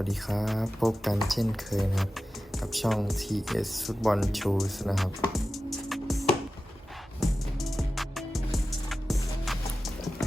วัสดีครับพบกันเช่นเคยนะครับ กับช่อง TS ฟุตบอลชูสนะครับ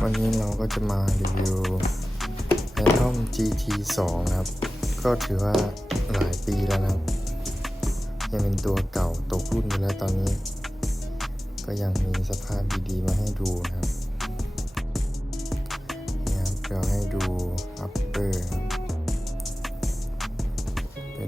วันนี้เราก็จะมารีวิวแพทอม GT 2 นะครับ ก็ถือว่าหลายปีแล้วนะครับ ยังเป็นตัวเก่าตกรุ่นไปแล้วตอนนี้ ก็ยังมีสภาพดีๆมาให้ดูนะครับนี่ครับเราให้ดูอัปเปอร์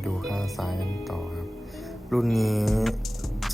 ดูข้างซ้ายกันต่อครับ รุ่นนี้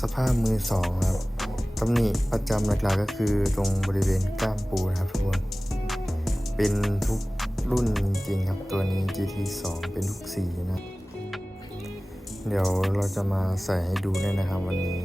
สภาพมือสองครับตำหนิประจำหลักๆก็คือตรงบริเวณก้ามปูนะครับทุกคน เป็นทุกรุ่นจริงครับตัวนี้ GT 2 เป็นทุกสีนะ เดี๋ยวเราจะมาใส่ให้ดูด้วยนะครับวันนี้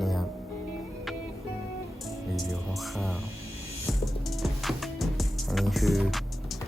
นี่ครับรีวิวคร่าวๆอันนี้คือ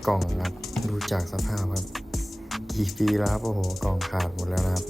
กล่องครับดูจากสภาพครับ กี่ปีแล้วครับ โอ้โหกล่องขาดหมดแล้วนะครับ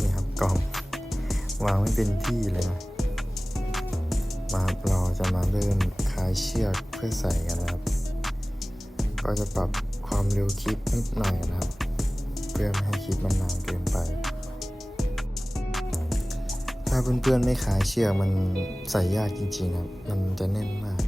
นี่ครับกล่อง วางไม่เป็นที่เลยนะ มาเราจะมาเริ่มคลายเชือกเพื่อใส่กันนะครับ ก็จะปรับความเร็วคลิปนิดหน่อยนะครับ เพื่อไม่ให้คลิปมันนานเกินไปาเพื่อนๆไม่ขายเชือกมันใส่ยากจริงๆครับ มันจะแน่นมาก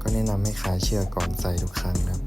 ก็แนะนำให้ขายเชือกก่อนใส่ทุกครั้งนะครับ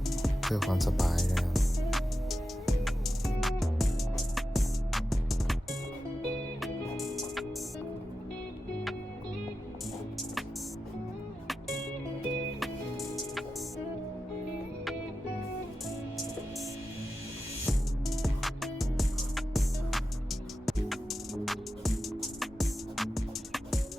เพื่อความสบายเลยครับ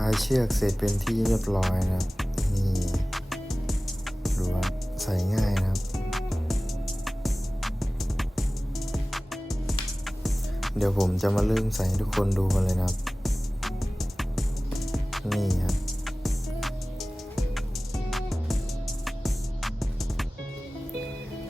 ลายเชือกเสร็จเป็นที่เรียบร้อยนะครับ นี่ดูครับใส่ง่ายนะครับ เดี๋ยวผมจะมาเริ่มใส่ให้ทุกคนดูกันเลยนะครับ นี่ครับ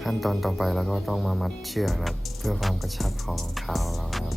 ขั้นตอนต่อไปเราก็ต้องมามัดเชือกครับ เพื่อความกระชับของเท้าเราครับ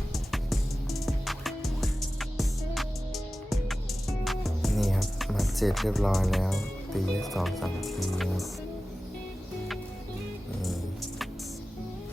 นี่ครับมัดเสร็จเรียบร้อยแล้ว ตีสองสามทีนะครับ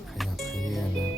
ขยับขยื่นนะ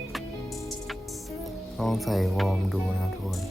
ลองใส่วอร์มดูนะทุกคน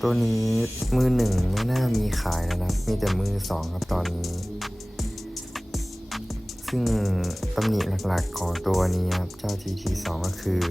ตัวนี้มือหนึ่งไม่น่ามีขายแล้วนะ มีแต่มือสองครับตอนนี้ ซึ่งตำหนิหลักๆของตัวนี้ครับ เจ้า GT2 ก็คือ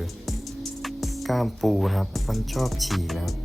ก้ามปูนะครับ มันชอบฉีกนะครับ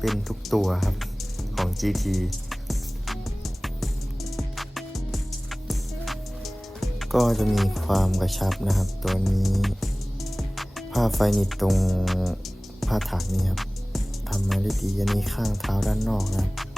เป็นทุกตัวครับ ของ GT ก็จะมีความกระชับนะครับ ตัวนี้ผ้าไฟนิดตรงผ้าถักนี่ครับทำมาได้ดีอันนี้ข้างเท้าด้านนอกนะครับ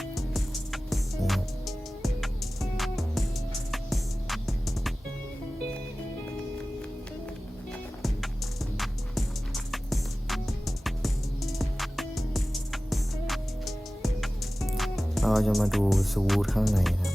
เราจะมาดูสวูทข้างในครับ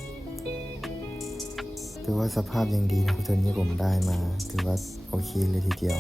ถือว่าสภาพยังดีนะครับตัวนี้ผมได้มา ถือว่าโอเคเลยทีเดียว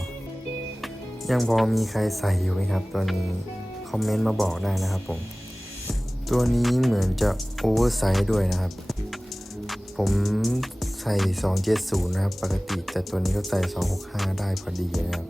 ยังพอมีใครใส่อยู่ไหมครับ ตัวนี้คอมเมนต์มาบอกได้นะครับผม ตัวนี้เหมือนจะโอเวอร์ไซส์ด้วยนะครับ ผมใส่ 270 นะครับ ปกติแต่ตัวนี้ก็ใส่ 265 ได้พอดีนะครับ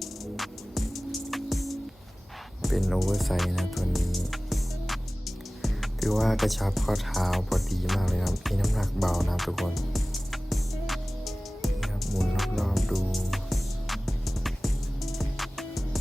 เป็นโอเวอร์ไซส์นะตัวนี้ ถือว่ากระชับข้อเท้าพอดีมากเลยครับมีน้ำหนักเบานะทุกคนนี่ครับหมุนรอบๆดู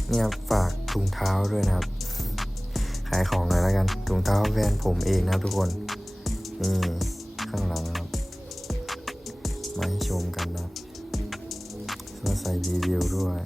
เนี่ยฝากถุงเท้าด้วยนะครับ ขายของหน่อยแล้วกันถุงเท้าแวนผมเองนะครับทุกคน นี่ข้างหลังครับ มาให้ชมกันนะมาใส่รีวิวด้วย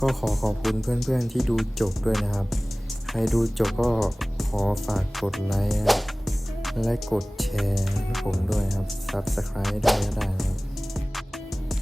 ก็ขอขอบคุณเพื่อนๆที่ดูจบด้วยนะครับ ครดูจบก็ขอฝากกดไลค์และกดแชร์ให้ผมด้วยครับ Subscribe ด้วยก็ได้นะครับ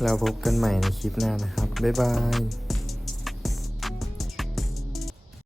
เราพบกันใหม่ในคลิปหน้านะครับ บ๊ายบาย